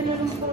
Gracias.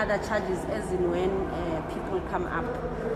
Other charges as in when uh, people come up.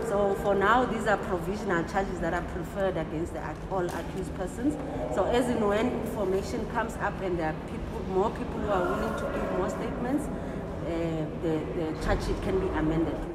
So for now, these are provisional charges that are preferred against the, all accused persons. So as in when information comes up and there are people, more people who are willing to give more statements, uh, the, the charge can be amended.